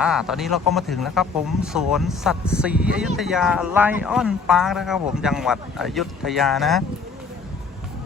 อ่า ตอนนี้เราก็มาถึงแล้วครับ ผมสวนสัตว์ศรีอยุธยาไลออนพาร์คนะครับ ผมจังหวัดอยุธยานะ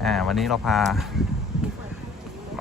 อ่าวันนี้เราพา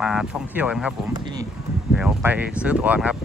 มาท่องเที่ยวกันครับ ผมที่นี่เดี๋ยวไปซื้อตั๋วกันครับ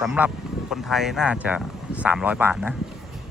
สำหรับคนไทยน่าจะ 300 บาทนะ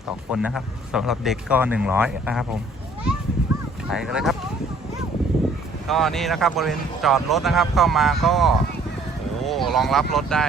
ต่อคนนะครับสำหรับเด็กก็ 100 นะครับ ผมไปกันเลยครับ ก็นี่นะครับบริเวณจอดรถนะครับ เข้ามาก็ รองรับรถได้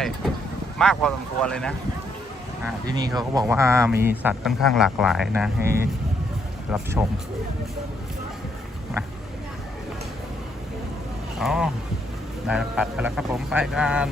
มากพอสมควรเลยนะอ่าที่นี่เขาก็บอกว่ามีสัตว์ค่อนข้างหลากหลายนะ ให้รับชมมาอ๋อได้ปัดไปแล้วครับผมไปกัน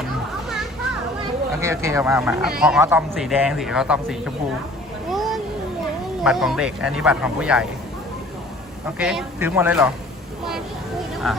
โอเคโอเคเอามามาของเขาตอมสีแดงสีเขาตอมสีชมพู บัตรของเด็ก อันนี้บัตรของผู้ใหญ่ โอเค ถือหมดเลยเหรออะ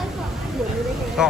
ก็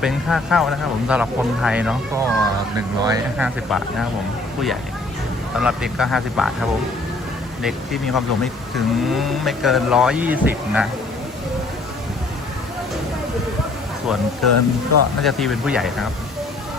เป็นค่าเข้านะครับ ผมสำหรับคนไทยเนาะก็หนึ่งร้อยห้าสิบบาทนะครับผมผู้ใหญ่สำหรับเด็กก็ห้าสิบาทครับผมเด็กที่มีความสูงไม่ถึงไม่เกินร้อยยี่สิบนะ ส่วนเกินก็น่าจะทีเป็นผู้ใหญ่นะครับ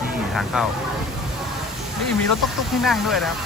นี่ทางเข้า นี่มีรถตุ๊กๆที่นั่งด้วยนะครับ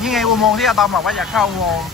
นี่ไงอุโมงค์ที่อาตอมบอกว่าอยากเข้าอุโมงค์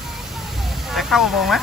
จะเข้าอุโมงค์ไหม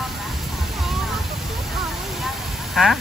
ฮะ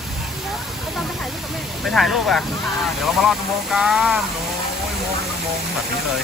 ไปถ่ายรูปอะอ่าเดี๋ยวเรามาลอดอุโมงค์กันโอ้ยอุโมงค์อุโมงค์แบบนี้เลย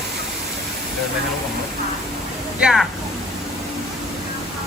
เดินไปทะลุของรถย่า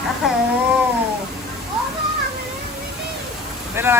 โอ้โหเป็นอะไร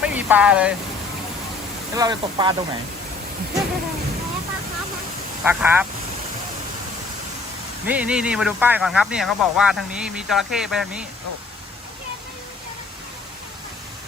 ไม่มีปลาเลย แล้วเราจะตกปลาตรงไหน ปลาครับ นี่นี่นี่มาดูป้ายก่อนครับ เนี่ยเขาบอกว่าทางนี้มีจระเข้ไปทางนี้โอ้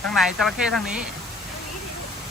ทางไหนจระเข้ทางนี้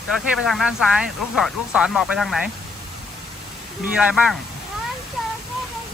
จระเข้ไปทางด้านซ้าย ลูกศรลูกศรบอกไปทางไหน มีอะไรบ้าง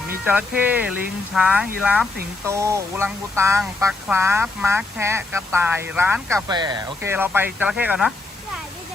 มีจระเข้ลิงช้างยีราฟสิงโต อุลังกุตังปลาคราฟม้าแคะกระต่ายร้านกาแฟ โอเค เราไปจระเข้ก่อนเนอะ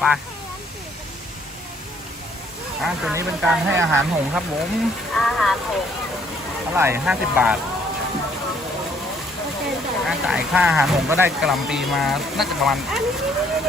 ไปอ่าตัวนี้เป็นการให้อาหารหงส์ครับผมอาหารหกเท่าไหร่ห้าสิบบาท อ่าจ่ายค่าอาหารหงส์ก็ได้กระหลำปีมา น่าจะประมาณ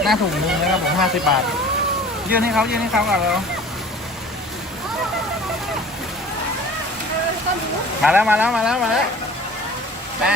หน้าถุงนึงนะครับผมห้าสิบบาท ยื่นให้เขายื่นให้เขาก่อนเลยมาแล้วมาแล้วมาแล้วมาแล้วแม่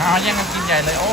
อาแย่งกันกินใหญ่เลย โอ้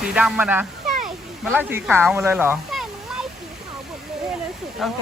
สีดำมันนะ ใช่มันไล่สีขาวมาเลยเหรอ ใช่มันไล่สีขาวหมดเลยนี่นะสุดโอเค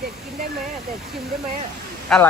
เด็กกินได้ไหมอะเด็กชิมได้ไหมอะอะไร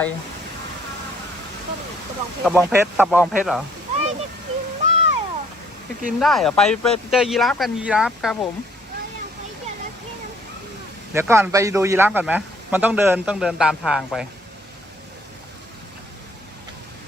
ต้องกระบองเพชรกระบองเพชรตะบองเพชรเหรอเฮ้ยจะกินได้เหรอจะกินได้เหรอ ไปไปเจอยีราฟกันยีราฟครับผม เราอยากไปเจอระเข้น้ำข้นอะเดี๋ยวก่อนไปดูยีราฟก่อนไหมมันต้องเดินต้องเดินตามทางไป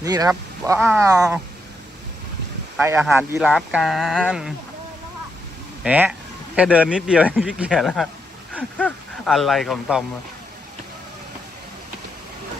นี่นะครับ ว้าวให้อาหารยีราฟกันแหมแค่เดินนิดเดียวขี้เกียจแล้ว อะไรของตอมอะ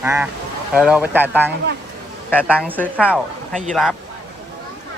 อะเดี๋ยวเราไปจ่ายตังค์จ่ายตังค์ซื้อข้าวให้ยีราฟ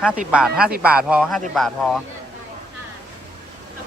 ห้าสิบบาทห้าสิบาทพอห้าสิบาทพอ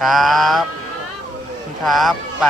ครับขอบคุณครับไป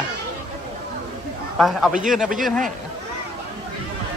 ไปเอาไปยื่นเอาไปยื่นให้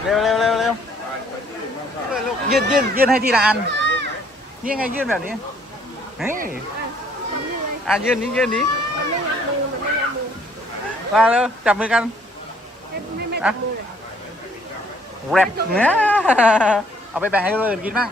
เร็วเร็วเร็วเร็ว ยื่นยื่นยื่นให้ทีละอันนี่ไงยื่นแบบนี้เฮ้ยอะยื่นนี้ยื่นนี้มันไม่งับมือมันไม่งับมือมาเร็วจับมือกันไม่ไม่ไม่จับมือเลยแรปเนี่ยเอาไปแบ่งให้คนอื่นกินบ้าง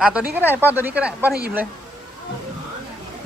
อะตัวนี้ก็ได้ป้อนตัวนี้ก็ได้ป้อนให้อิ่มเลย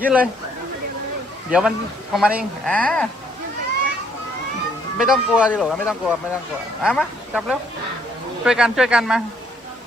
ยื่นเลย เดี๋ยวมันของมันเองอ่า ไม่ต้องกลัวดิหรอกไม่ต้องกลัวไม่ต้องกลัวอะมาจับเร็วช่วยกันช่วยกันมา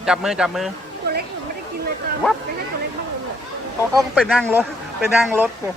จับมือจับมือ ตัวเล็กผมไม่ได้กินเลยค่ะ What? ไม่ให้ตัวเล็กบ้างเลยเขาเขาไปนั่งรถไปนั่งรถกัน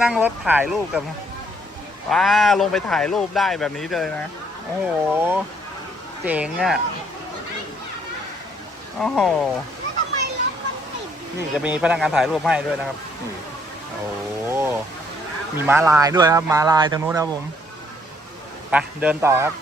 นั่งรถถ่ายรูปกันว้าลงไปถ่ายรูปได้แบบนี้เลยนะ โอ้โห เจ๋งอะ โอ้โหแล้วทำไมรถมันติดอยู่นี่จะมีพนักงานถ่ายรูปให้ด้วยนะครับนี่โอ้โหมีม้าลายด้วยครับ ม้าลายทางนู้นนะครับผม ไปเดินต่อครับ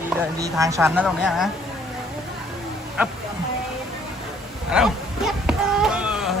ดีเลยดีทางชันนะตรงเนี้ยนะอัพเอ้าเย็บเอ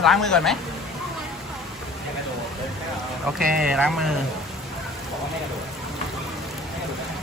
ล้างมือก่อนไหมโอเคล้างมือ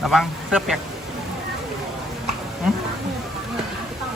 ระวังเสื้อเปียกหึ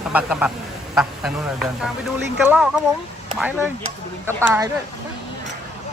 สะบัดสะบัดไปทางนู้นเราเดินไปดูลิงกระลอกครับผมไปเลย กระต่ายด้วย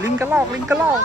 ลิงกระลอกลิงกระลอก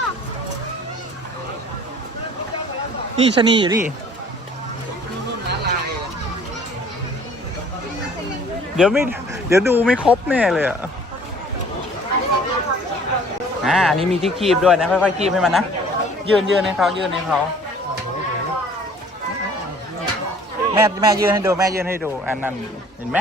นี่ชะนีอยู่นี่ เดี๋ยวไม่ เดี๋ยวดูไม่ครบแน่เลยอะ อ่าอันนี้มีที่คีบด้วยนะ ค่อยๆคีบให้มันนะ ยืนยืนให้เขายืนให้เขา แม่แม่ยืนให้ดูแม่ยืนให้ดู อันนั้นเห็นไหม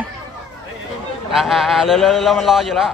อ่าอ่าอ่าเร็วเร็วเร็วมันรออยู่แล้ว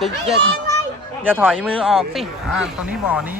จะอย่าอย่าถอยมือออกสิ อ่าตอนนี้บ่อนี้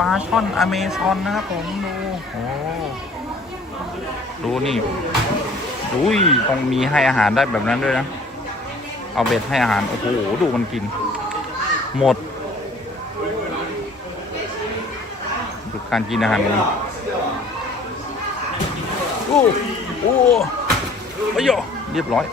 ปลาช่อนอเมซอนนะครับผมดูโอ้ดูนี่อุ้ยต้องมีให้อาหารได้แบบนั้นด้วยนะ เอาเบ็ดให้อาหาร โอ้โห ดูมันกิน หมดดูการกินอาหารมันโอ้โอ้ไปโยเรียบร้อย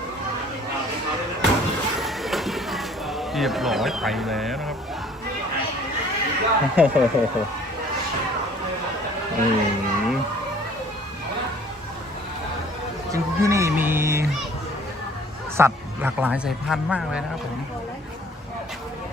เรียบร้อยไปแล้วนะครับ โอ้โหอืมจริงๆที่นี่มีสัตว์หลากหลายสายพันธุ์มากเลยนะครับผม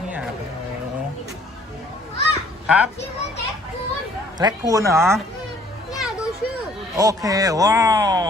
เนี่ยโอ้โหครับชื่อว่าแจ็คคูนแร็คคูนเหรอ เนี่ยดูชื่อ โอเค ว้าว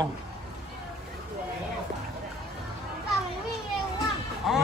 แต่มันวิ่งเร็วอะ อ๋อ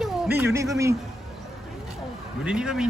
อยู่นี่อยู่นี่ก็มี อยู่ในนี้ก็มี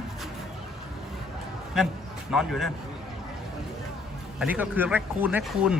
นั่นนอนอยู่นั่น อันนี้ก็คือแร็คคูนแร็คคูน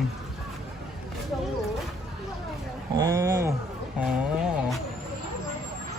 โอ้โห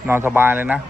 นอนสบายเลยนะ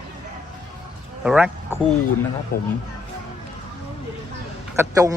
แร็คคูนนะครับผม กระจง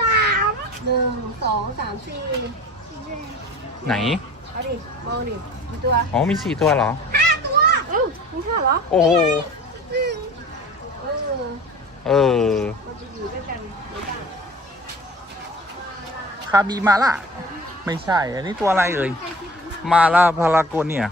สามหนึ่งสองสามสี่ไหนเอาดิมองดิมีตัว อ๋อมีสี่ตัวเหรอห้าตัวเอ้ามีท่าเหรอ โอ้โห อืม เออ เออ มันจะอยู่ด้วยกันหรือเปล่า คาบีมาล่าไม่ใช่ อันนี้ตัวอะไรเอ่ย มาล่าพารากอนเนี่ย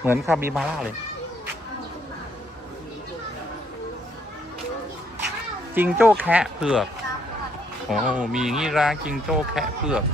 เหมือนคาบีมาล่าเลย จิงโจ้แคะเผือก โอ้มีอย่างนี้ร้านจิงโจ้แคะเผือก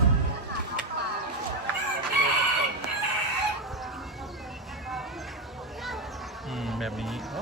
อืม แบบนี้โอ้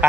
ไป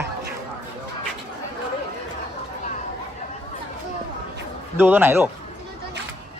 ดูตัวไหนลูก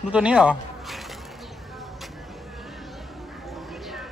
ดูตัวนี้เหรอ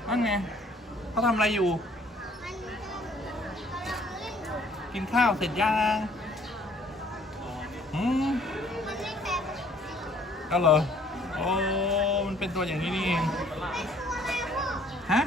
นั่นไงเขาทำอะไรอยู่ กินข้าวเสร็จยังอืมมันเล่นแบบก็เหรอ โอ้ มันเป็นตัวอย่างนี้นี่เอง ฮะ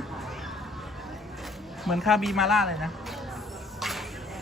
เหมือนคาบีมาล่าเลยนะ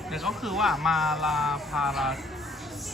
เดี๋ยวก็คือว่ามาลาพารา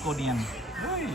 โกเนียน เฮ้ย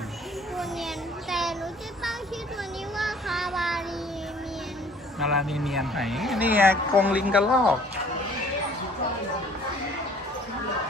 ตัวเนียนแต่หนูจะตั้งชื่อตัวนี้ว่าคาวารีเมียนคาลาเนียนไหนนี่ไงกรงลิงกระลอก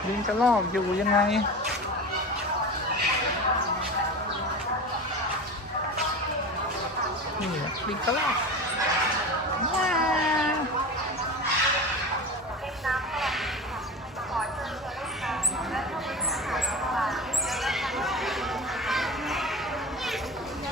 ลิงกระลอกอยู่ยังไงนี่ลิงกระลอกว้าว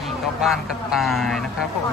นี่ ก็บ้านกระต่ายนะครับผม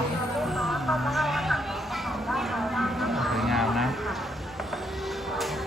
สวยงามนะ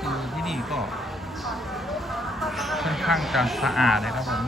คือที่นี่ก็ค่อนข้างจะสะอาดเลยครับผม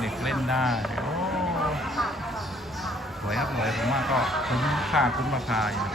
เด็กๆเล่นได้โอ้สวยครับสวยผมว่าก็คุ้มค่าคุ้มราคาอยู่ม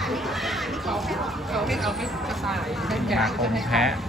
ากงแพะก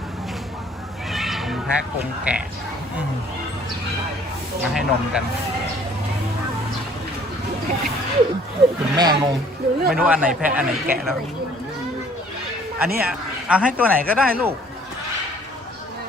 งแพะกงแกะมาให้นมกัน คุณแม่งง ไม่รู้อันไหนแพะอันไหนแกะแล้ว อันนี้อะเอาให้ตัวไหนก็ได้ลูก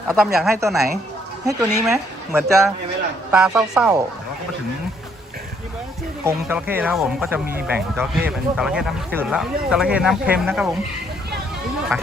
เอาตอมอยากให้ตัวไหน ให้ตัวนี้ไหม เหมือนจะตาเศร้าๆก็มาถึงกรงจระเข้นะครับผมก็จะมีแบ่งจระเข้เป็นจระเข้น้ำจืดแล้วจระเข้น้ำเค็มนะครับผมไป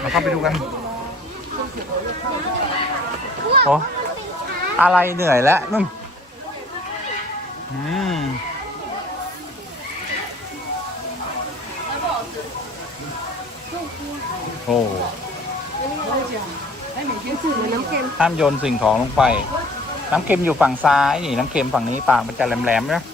เราเข้าไปดูกันโอ้อะไรเหนื่อยแล้วนุ่นอืม อนน้ำเค็มห้ามโยนสิ่งของลงไป น้ำเค็มอยู่ฝั่งซ้ายนี่น้ำเค็มฝั่งนี้ปากมันจะแหลมๆนะ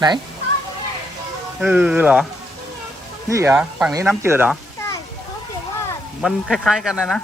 ไหนเออเหรอ นี่เหรอฝั่งนี้น้ำจืดเหรอใช่เขาเขียนว่ามันคล้าย ๆ กันนะนะ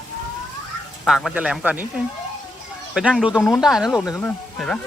ปากมันจะแหลมกว่านี้เองไปนั่งดูตรงนู้นได้นะลูกเนี่ยตรงนู้นเห็นปะ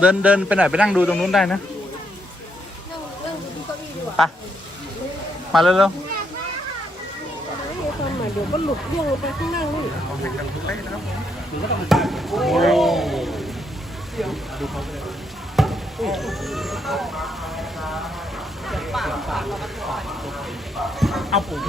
เดินเดินไปหน่อยไปนั่งดูตรงนู้นได้นะนั่งนั่งดูเก้าอี้ดีกว่าไปมาเร็วไม่มีความหมายเดี๋ยวก็หลุดล่วงลงไปข้างล่างนู่นๆเอาปุ๊บ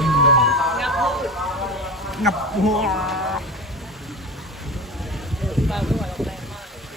งับหัว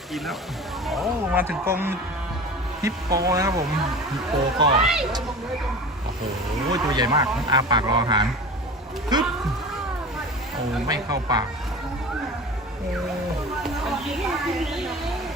กินแล้วโอ้มาถึงกรงฮิปโปนะครับผมฮิปโปก็โอ้โหตัวใหญ่มากอาปากรออาหารฮึบโอ้ไม่เข้าปาก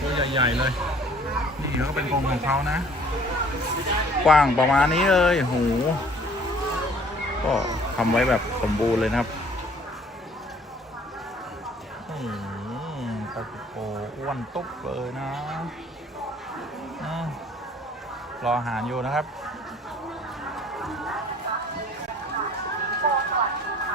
ตัวใหญ่ๆเลย นี่เขาเป็นกรงของเขานะ กว้างประมาณนี้เลยโหก็ทำไว้แบบสมบูรณ์เลยนะครับ อืม ปลาติโกอ้วนตุ๊บเลยนะรออาหารอยู่นะครับ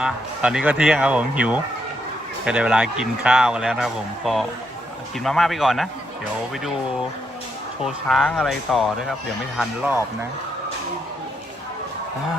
อะตอนนี้ก็เที่ยงครับผมหิว ก็ได้เวลากินข้าวกันแล้วนะครับผมก็กินมาม่าไปก่อนนะ เดี๋ยวไปดู ว์ช้างอะไรต่อนะครับ เดี๋ยวไม่ทันรอบนะอ่า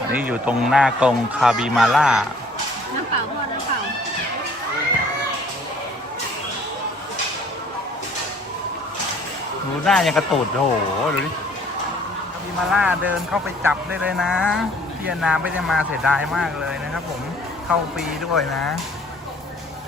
อันนี้อยู่ตรงหน้ากรงคาบิมาล่าน้ำเปล่าพ่อน้ำเปล่าดูหน้ายังกระตุดโอ้โหดูดิคาบิมาล่าเดินเข้าไปจับได้เลยนะพี่อนาไม่ได้มาเสียดายมากเลยนะครับ ผมเข้าฟรีด้วยนะ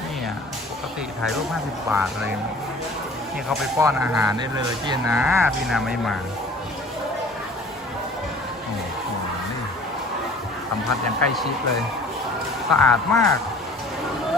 เนี่ยปกติถ่ายรูป50 บาทอะไร นี่เขาไปป้อนอาหารได้เลยพี่นาพี่นาไม่มาโอ้โหนี่สัมผัสอย่างใกล้ชิดเลยสะอาดมาก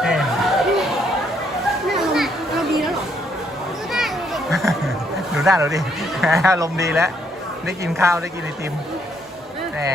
เอ๊ะเราเราดีแล้วหรอดูได้ดูดิดูหน้าเราดิอารมดีแล้ว ได้กินข้าวได้กินไอติมแหน่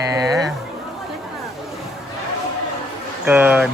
เกิน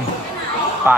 ไป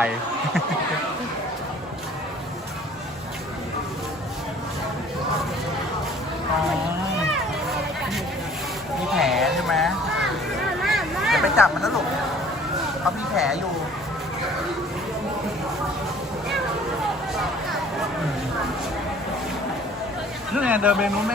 มีแผลใช่ไหมมามาอย่าไปจับมันนะลูกเขามีแผลอยู่อืมนู่นไงเดินไปนู้นไหม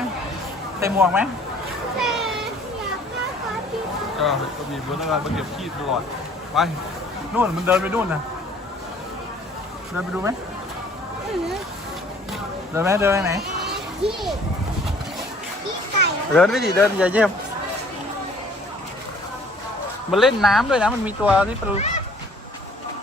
เต็มหมวกไหมแต่อยากได้ขอที่ก็ก็มีพนักงานมาเก็บขี้ตลอดไปนู่นมันเดินไปนู่นนะเดินไปดูไหมเดินไหมเดินไปไหนที่ที่ไก่ เดินไปดิเดินอย่าเยี่ยมมันเล่นน้ำด้วยนะ มันมีตัวที่เป็น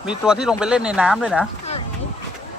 มีตัวที่ลงไปเล่นในน้ำด้วยนะ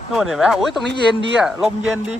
นู่นเห็นไหมโอ้ยตรงนี้เย็นดีอะลมเย็นดี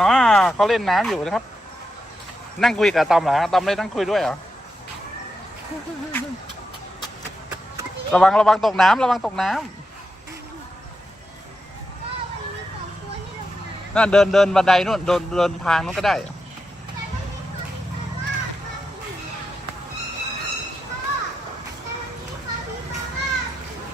อ่าเขาเล่นน้ำอยู่นะครับ นั่งคุยกับตอมเหรออะตอมเลยนั่งคุยด้วยเหรอ ระวังระวังตกน้ำระวังตกน้ำก็มันมีสองตัวที่ลงมานั่นเดินเดินบันไดนู่นเดินเดินทางนู้นก็ได้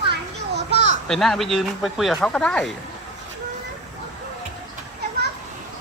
หวานอยู่อะพ่อไปนั่งไปยืนไปคุยกับเขาก็ได้แต่ว่า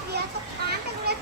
เดี๋ยวตกน้ำจังเลย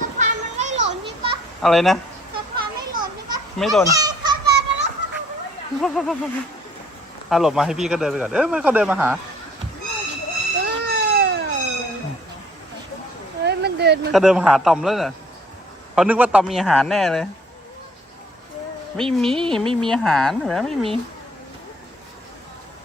สะพานมันไม่หล่นใช่ปะ อะไรนะสะพานไม่หล่นใช่ปะไม่หล่นเข้าไปไปแล้วเข้าไปอะหลบมาให้พี่ก็เดินไปก่อน เอ้ยไม่เขาเดินมาหาเฮ้ยมันเดินมาเขาเดินมาหาตอมแล้วน่ะเขานึกว่าตอมมีอาหารแน่เลย ไม่มีไม่มีอาหารเห็นไหมไม่มี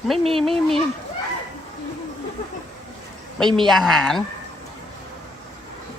ไม่มีไม่มี ไม่มีอาหาร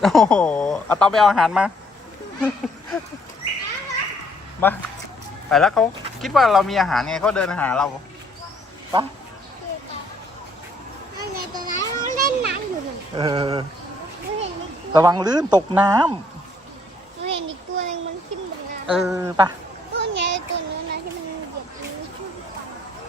โอ้โหเอาตอมไปเอาอาหารมาไหน มาไปแล้วเขาคิดว่าเรามีอาหารไงเขาเดินหาเราปะนั่นไงตัวนั้นมันเล่นน้ำอยู่หนึ่งเออ หนูเห็นอีกตัวระวังลื่นตกน้ำหนูเห็นอีกตัวหนึ่งมันขึ้นบนน้เออปะำตัวไงตัวนู้นนะที่มันเหยียบนิ้วขึ้น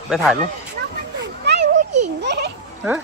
ไปถ่ายรูปแล้วมันอยู่ใกล้ผู้หญิงด้วยเอ้ย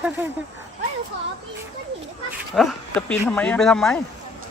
เฮ้ยหนูขอปีนก้อนหินได้ปะ เอ้ยจะปีนทำไมอะไปทำไม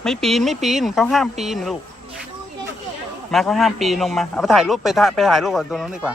ไม่ปีนไม่ปีนเขาห้ามปีนลูกดูเฉยมาเขาห้ามปีนลงมาเอาไปถ่ายรูปไปถ่ายไปถ่ายรูปกับตัวนู้นดีกว่า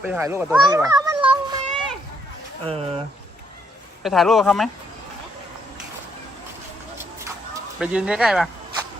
ไปถ่ายรูปกับๆตัวเพนี้ดีกว่าราะมันลงมา เออ ไปถ่ายรูปกับเขาไหมไปยืนใกล้ๆปะ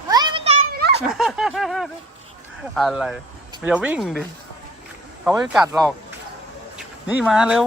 เฮ้ยมันตายไปแล้วอะไรอย่าวิ่งดิเขาไม่กัดหรอก นี่มาเร็ว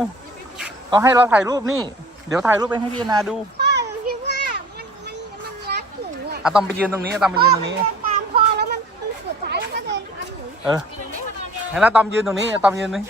เขาให้เราถ่ายรูปนี่ เดี๋ยวถ่ายรูปไปให้พี่นาดูพ่อหนูคิดว่ามันมันมันรักหนู อะอะตอมไปยืนตรงนี้อะตอมไปยืนตรงนี้พ่อมันเดินตามพ่อแล้วมันมันสุดท้ายมันก็เดินตามหนูเอองั้นอะตอมยืนตรงนี้อะตอมยืนตรงนี้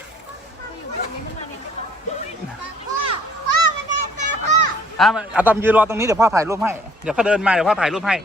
พ่อพ่อมันเดินตามพ่ออะอะตอมยืนรอตรงนี้เดี๋ยวพ่อถ่ายรูปให้ เดี๋ยวเขาเดินมาเดี๋ยวพ่อถ่ายรูปให้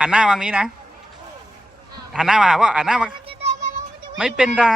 หันหน้าวางนี้นะหันหน้ามาหาพ่อหันหน้ามามันจะเดินมาแล้วมันจะวิ่งไม่เป็นไร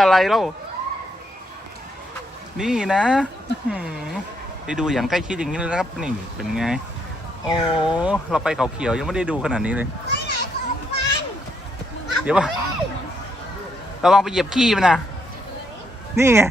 อะไรเล่า นี่นะอื้อหือไปดูอย่างใกล้ชิดอย่างนี้เลยนะครับ นี่เป็นไง โอ้เราไปเขาเขียวยังไม่ได้ดูขนาดนี้เลยไปไหนของมันเดี๋ยวป่ะระวังไปเหยียบขี้มันนะนี่ไง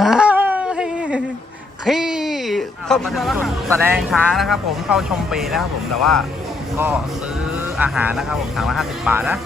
ง่ายขี้เข้ามาถึงจุดแสดงช้างนะครับผมเข้าชมเปรนะครับผมแต่ว่าก็ซื้ออาหารนะครับผมถังละห้าสิบบาทนะ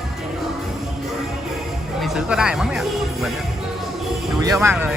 ไม่ซื้อก็ได้มั้งเนี่ยเหมือนกันดูเยอะมากเลย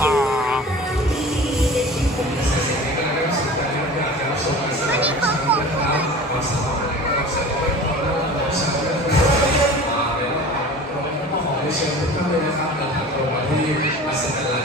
อ่าอั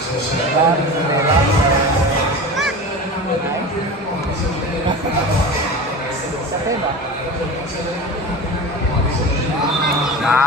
มา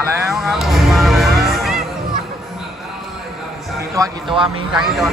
แล้วครับผมมาแล้วกี่ตัวกี่ตัวมีช้างกี่ตัว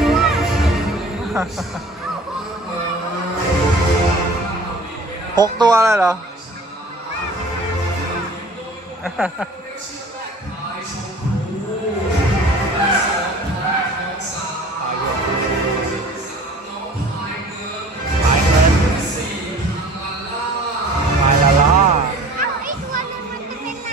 หกตัวเลยเหรอ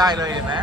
ได้เลยเห็นไหม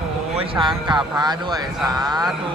โอ้ยช้างกราบพระด้วยสาธุ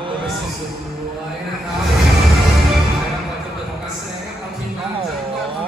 โอ้โห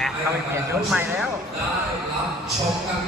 อะเขาไปเปลี่ยนชุดใหม่แล้วได้รับชม่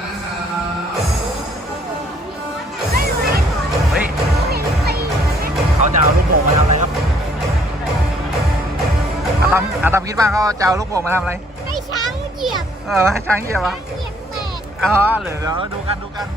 ตอมอาตอมคิดว่าเขาจะเอาลูกโป่งมาทำอะไร ให้ช้างเหยียบเออให้ช้างเหยียบอะเหยียบแตกอ๋อเหรือเราดูกันดูกัน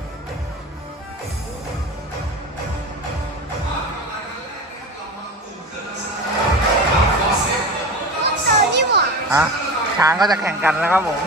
เออนี่หว่าอะช้างก็จะแข่งกันแล้วครับผม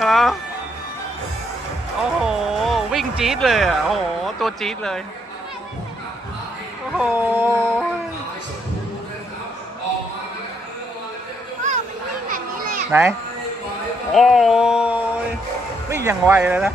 นะครับอ๋อโอ้โห วิ่งจี๊ดเลยอะ โอ้โห ตัวจี๊ดเลย โอ้โหพ่อมันวิ่งแบบนี้เลยอะไหน โอ้ยวิ่งอย่างไวเลยนะ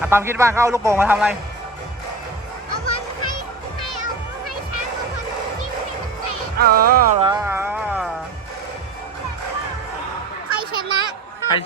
อะตอมคิดว่าเขาเอาลูกโป่งมาทำอะไร เอามันให้ให้เอาให้ช้างเอามันจิ้มให้มันแตก เออเหรอ น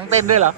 างเต้นด้วยเหรอ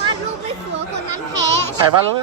วาดรูปไม่สวยคนนั้นแพ้ใส่บ้านรู้ไหม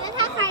แล้วถ้าใคร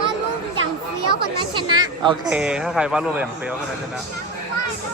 วาดรูปอย่างเฟี้ยวคนนั้นชนะโอเค ถ้าใครวาดรูปอย่างเฟี้ยวก็ได้ชนะ วาดรู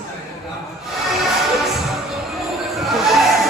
ป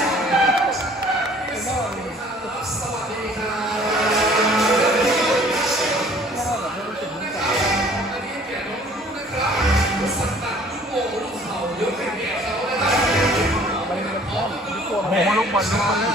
บอลลูกบอลเลย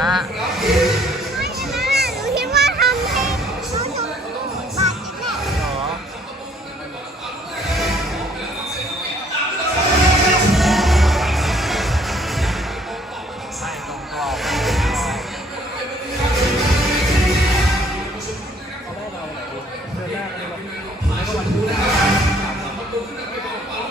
ฮะ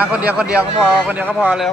อะคนเดียวคนเดียวก็พอคนเดียวก็พอเร็ว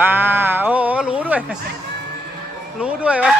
ตาโอ้โหรู้ด้วย รู้ด้วยวะ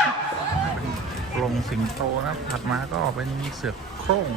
กรงสิงโตนะถัดมาก็เป็นเสือโคร่ง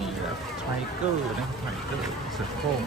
นี่แบบไทเกอร์นะครับไทเกอร์เสือโคร่ง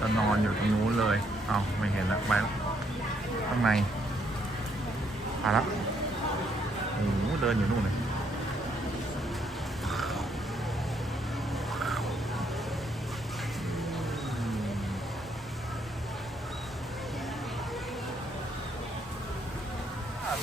จะนอนอยู่ตรงนู้นเลยเอ้าไม่เห็นล้วไปแล้วข้างในมาแล้วโอ้โหเดินอยู่นู่นเลย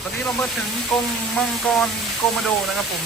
ตอนนี้เรามาถึงกรงมังกรโกมาโดนะครับ ผม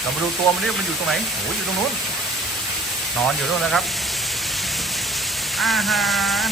เรามาดูตัวมันนี่มันอยู่ตรงไหนโอ้ยอยู่ตรงนู้น นอนอยู่ตรงนู้นนะครับ อาฮะ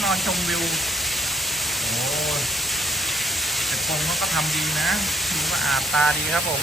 นอนชมวิว โอ้ยแต่กรงมันก็ทำดีนะดูสะอาดตาดีครับผม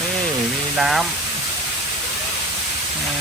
นี่มีน้ำอื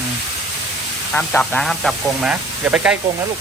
มห้ามจับนะห้ามจับกรงนะอย่าไปใกล้กรงนะลูก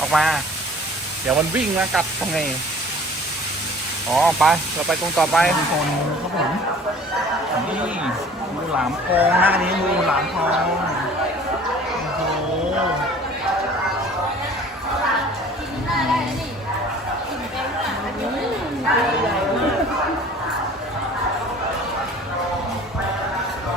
ออกมา เดี๋ยวมันวิ่งมากัดทำไง อ๋อไป เราไปกรงต่อไปคนครับผมนี่งูหลามทองหน้านี้งูหลามทองโอ้โห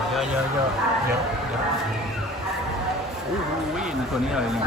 เยอะเยอะเยอะเยอะเยอะโอ้โหตัวนี้อะไรเนี่ย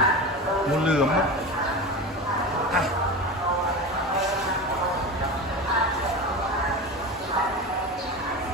งูเหลือมอะ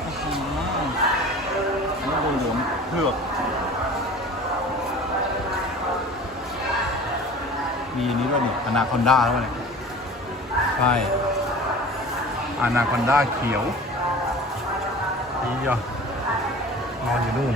อื้อหือ ผือก มี นี้ด้วยนี่อนาคอนด้าแล้วเนี่ยใช่อนาคอนด้าเขียวนี่ยนอนอยู่นู่น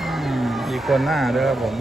อืมอีกคนหน้าด้วยครับผม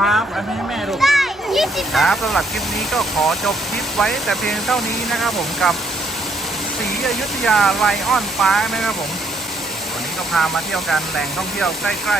ครับ อันนี้แม่ลูก ได้ยี่สิบครับสำหรับคลิปนี้ก็ขอจบคลิปไว้แต่เพียงเท่านี้นะครับผมกับสีอยุธยาไลออนปาร์คนะครับผม วันนี้ก็พามาเที่ยวกันแหล่งท่องเที่ยวใกล้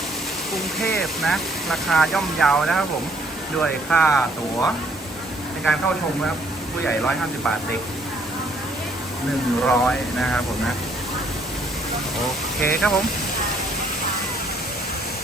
ๆกรุงเทพนะ ราคาย่อมเยานะครับผมด้วยค่าตั๋วในการเข้าชมนะครับ ผู้ใหญ่ 150 บาทเด็ก 100 นะครับผมนะ โอเคครับผม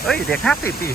เอ้ย เด็ก 50ดิ